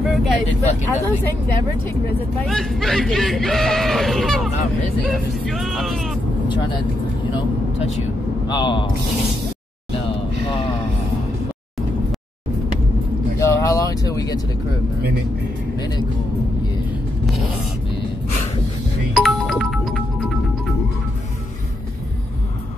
never, guys. did But fucking as I was saying, never take rizz advice. You did it. I'm not risen. I'm just, I'm just trying to, you know, touch you. Oh. No. Oh. Yo, how long until we get to the crib, man? Minute.